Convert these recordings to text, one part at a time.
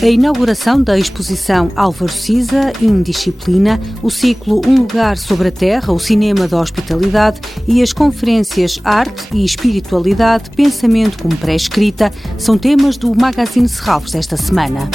A inauguração da exposição Álvaro Siza, Indisciplina, o ciclo Um Lugar sobre a Terra, o cinema da hospitalidade e as conferências Arte e Espiritualidade, Pensamento como Pré-Escrita são temas do Magazine Serralves desta semana.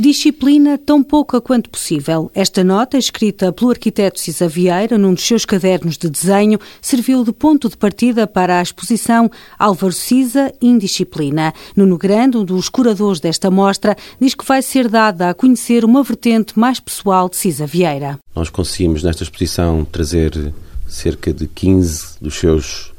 Disciplina tão pouca quanto possível. Esta nota, escrita pelo arquiteto Cisa Vieira num dos seus cadernos de desenho, serviu de ponto de partida para a exposição Álvaro Cisa Indisciplina. Nuno Grande, um dos curadores desta mostra, diz que vai ser dada a conhecer uma vertente mais pessoal de Cisa Vieira. Nós conseguimos nesta exposição trazer cerca de 15 dos seus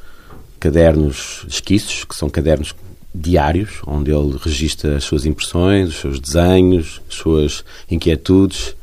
cadernos esquiços, que são cadernos diários, onde ele registra as suas impressões, os seus desenhos, as suas inquietudes,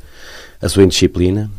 a sua indisciplina.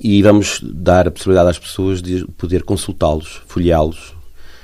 E vamos dar a possibilidade às pessoas de poder consultá-los, folheá-los.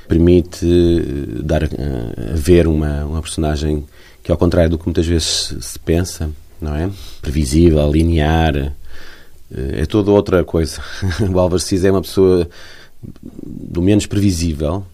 Permite eh, dar a, ver uma, uma personagem que, ao contrário do que muitas vezes se pensa, não é? Previsível, linear, eh, é toda outra coisa. O Álvaro Cis é uma pessoa do menos previsível,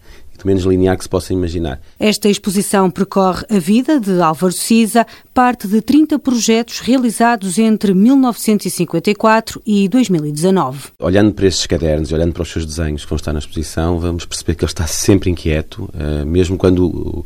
menos linear que se possa imaginar. Esta exposição percorre a vida de Álvaro Siza, parte de 30 projetos realizados entre 1954 e 2019. Olhando para estes cadernos, olhando para os seus desenhos que vão estar na exposição, vamos perceber que ele está sempre inquieto, eh, mesmo quando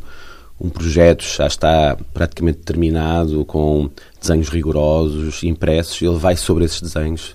um projeto já está praticamente terminado, com desenhos rigorosos, impressos, ele vai sobre esses desenhos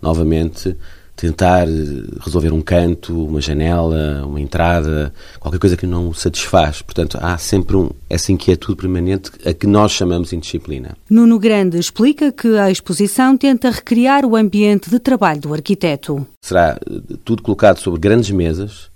novamente tentar eh, resolver um canto, uma janela, uma entrada, qualquer coisa que não o satisfaz. Portanto, há sempre um, essa inquietude permanente a que nós chamamos indisciplina. Nuno Grande explica que a exposição tenta recriar o ambiente de trabalho do arquiteto. Será eh, tudo colocado sobre grandes mesas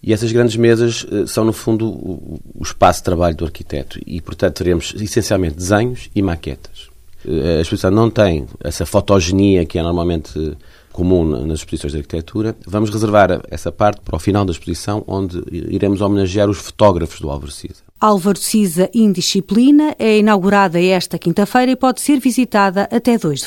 e essas grandes mesas eh, são, no fundo, o espaço de trabalho do arquiteto e, portanto, teremos essencialmente desenhos e maquetas. A exposição não tem essa fotogenia que é normalmente comum nas exposições de arquitetura. Vamos reservar essa parte para o final da exposição, onde iremos homenagear os fotógrafos do Álvaro Siza. Álvaro Siza Indisciplina é inaugurada esta quinta-feira e pode ser visitada até 2 de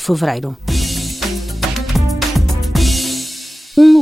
fevereiro.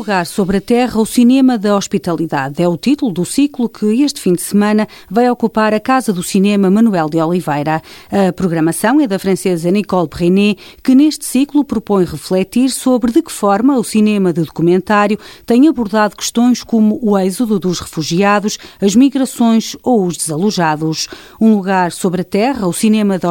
Lugar sobre a terra, o cinema da hospitalidade. É o título do ciclo que este fim de semana vai ocupar a Casa do Cinema Manuel de Oliveira. A programação é da francesa Nicole Brenet, que neste ciclo propõe refletir sobre de que forma o cinema de documentário tem abordado questões como o êxodo dos refugiados, as migrações ou os desalojados. Um lugar sobre a terra, o cinema da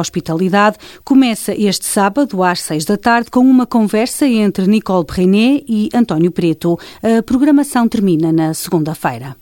hospitalidade, começa este sábado às seis da tarde com uma conversa entre Nicole Brenet e António Preto. A programação termina na segunda-feira.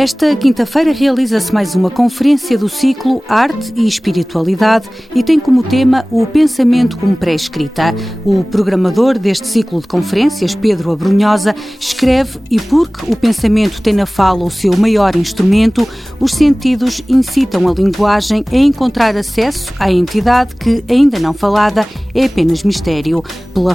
Esta quinta-feira realiza-se mais uma conferência do ciclo Arte e Espiritualidade e tem como tema o pensamento como pré-escrita. O programador deste ciclo de conferências, Pedro Abrunhosa, escreve e porque o pensamento tem na fala o seu maior instrumento, os sentidos incitam a linguagem a encontrar acesso à entidade que, ainda não falada, é apenas mistério. Pela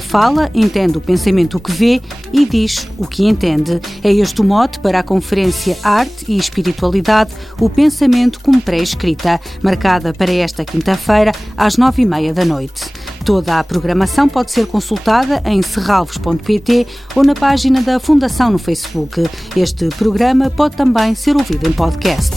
fala, entende o pensamento que vê e diz o que entende. É este o mote para a conferência arte e espiritualidade, o pensamento como pré-escrita, marcada para esta quinta-feira, às nove e meia da noite. Toda a programação pode ser consultada em serralvos.pt ou na página da Fundação no Facebook. Este programa pode também ser ouvido em podcast.